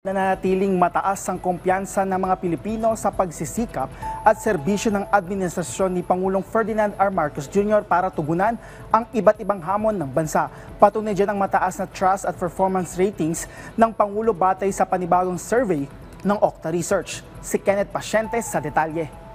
Nananatiling mataas ang kumpiyansa ng mga Pilipino sa pagsisikap at serbisyo ng administrasyon ni Pangulong Ferdinand R. Marcos Jr. para tugunan ang iba't ibang hamon ng bansa. Patunay dyan ang mataas na trust at performance ratings ng Pangulo batay sa panibagong survey ng Okta Research. Si Kenneth Pasyentes sa detalye.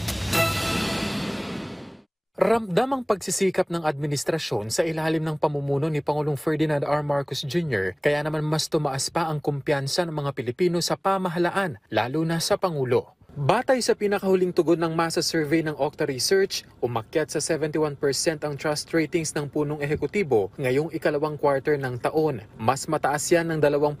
Ramdam ang pagsisikap ng administrasyon sa ilalim ng pamumuno ni Pangulong Ferdinand R. Marcos Jr. Kaya naman mas tumaas pa ang kumpiyansa ng mga Pilipino sa pamahalaan, lalo na sa Pangulo. Batay sa pinakahuling tugon ng masa survey ng Okta Research, umakyat sa 71% ang trust ratings ng punong ehekutibo ngayong ikalawang quarter ng taon. Mas mataas yan ng 2%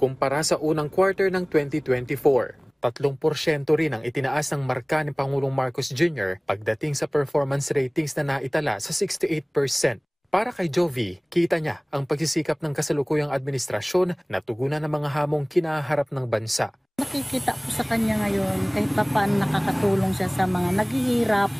kumpara sa unang quarter ng 2024. 3% rin ang itinaas ng marka ni Pangulong Marcos Jr. pagdating sa performance ratings na naitala sa 68%. Para kay Jovi, kita niya ang pagsisikap ng kasalukuyang administrasyon na tugunan ng mga hamong kinaharap ng bansa. Nakikita po sa kanya ngayon kahit pa paano nakakatulong siya sa mga naghihirap.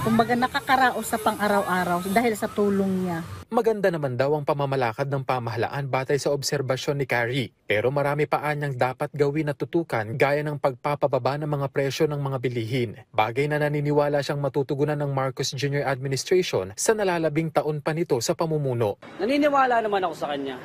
Kumbaga nakakaraos sa pang-araw-araw dahil sa tulong niya. Maganda naman daw ang pamamalakad ng pamahalaan batay sa obserbasyon ni Carrie. Pero marami pa anyang dapat gawin at tutukan gaya ng pagpapababa ng mga presyo ng mga bilihin. Bagay na naniniwala siyang matutugunan ng Marcos Jr. administration sa nalalabing taon pa nito sa pamumuno. Naniniwala naman ako sa kanya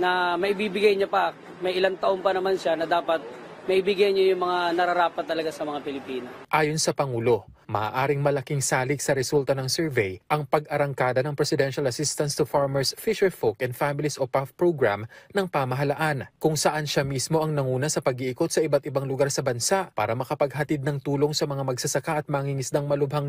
na may bibigay niya pa, may ilang taon pa naman siya na dapat may bigyan niya yung mga nararapat talaga sa mga Pilipino. Ayon sa Pangulo, maaaring malaking salik sa resulta ng survey ang pag-arangkada ng Presidential Assistance to Farmers, Fisherfolk and Families o PAF program ng pamahalaan kung saan siya mismo ang nanguna sa pag-iikot sa iba't ibang lugar sa bansa para makapaghatid ng tulong sa mga magsasaka at mangingisdang malubhang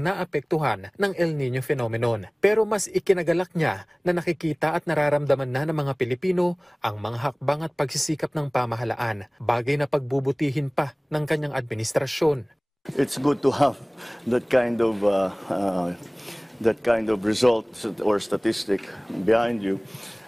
naapektuhan ng El Nino phenomenon. Pero mas ikinagalak niya na nakikita at nararamdaman na ng mga Pilipino ang mga hakbang at pagsisikap ng pamahalaan, bagay na pagbubutihin pa ng kanyang administrasyon. It's good to have that kind of uh, uh, that kind of result or statistic behind you.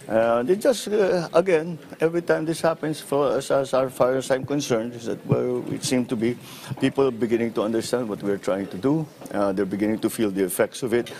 And it just uh, again, every time this happens, for us as, as far as I'm concerned, is that well, it seems to be people beginning to understand what we're trying to do. Uh, they're beginning to feel the effects of it,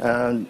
and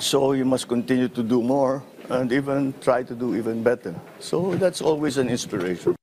so you must continue to do more and even try to do even better. So that's always an inspiration.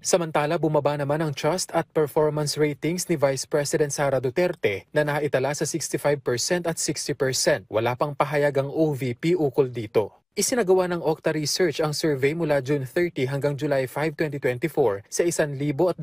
Samantala, bumaba naman ang trust at performance ratings ni Vice President Sara Duterte na naitala sa 65% at 60%. Wala pang pahayag ang OVP ukol dito. Isinagawa ng Okta Research ang survey mula June 30 hanggang July 5, 2024 sa 1,200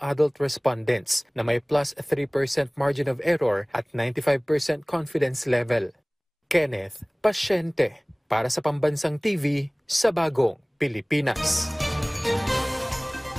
adult respondents na may plus 3% margin of error at 95% confidence level. Kenneth Pasyente para sa Pambansang TV sa Bagong Pilipinas.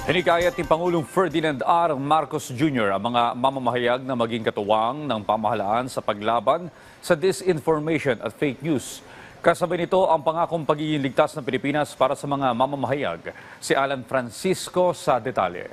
Hinikayat ni Pangulong Ferdinand R. Marcos Jr. ang mga mamamahayag na maging katuwang ng pamahalaan sa paglaban sa disinformation at fake news. Kasabay nito ang pangakong pagiging ligtas ng Pilipinas para sa mga mamamahayag. Si Alan Francisco sa detalye.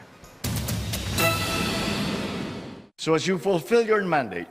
So, as you fulfill your mandate,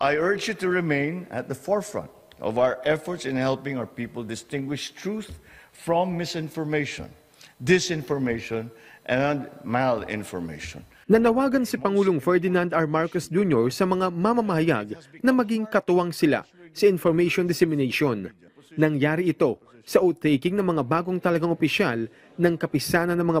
I urge you to remain at the forefront of our efforts in helping our people distinguish truth from misinformation, disinformation, and malinformation. Nanawagan si Pangulong Ferdinand R. Marcos Jr. sa mga mamamahayag na maging katuwang sila sa information dissemination. Nangyari ito sa outtaking ng mga bagong talagang opisyal ng kapisanan ng mga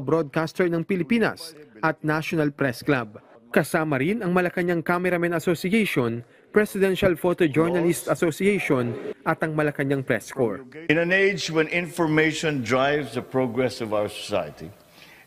broadcaster ng Pilipinas at National Press Club. Kasama rin ang Malacanang Cameramen Association, Presidential Photojournalist Association at ang Malacanang Press Corps. In an age when information drives the progress of our society,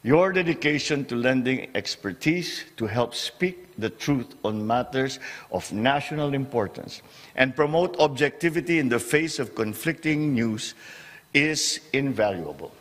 your dedication to lending expertise to help speak the truth on matters of national importance and promote objectivity in the face of conflicting news is invaluable.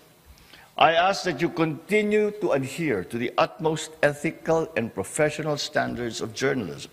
I ask that you continue to adhere to the utmost ethical and professional standards of journalism,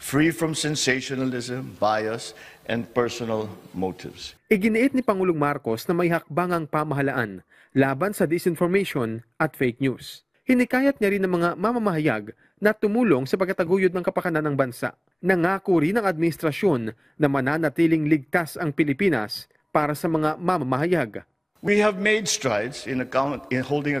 free from sensationalism, bias, and personal motives. Iginiit ni Pangulong Marcos na may hakbang ang pamahalaan laban sa disinformation at fake news. Hinikayat niya rin ng mga mamamahayag na tumulong sa pagkataguyod ng kapakanan ng bansa. Nangako rin ang administrasyon na mananatiling ligtas ang Pilipinas para sa mga mamamahayag. We have made strides in, account, in holding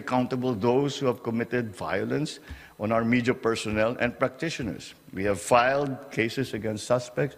accountable those who have committed violence on our media personnel and practitioners. We have filed cases against suspects.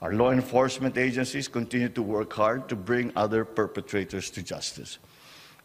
Our law enforcement agencies continue to work hard to bring other perpetrators to justice.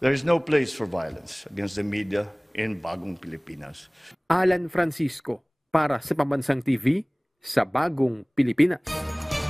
There is no place for violence against the media in Bagong Pilipinas. Alan Francisco para sa Pambansang TV sa Bagong Pilipinas.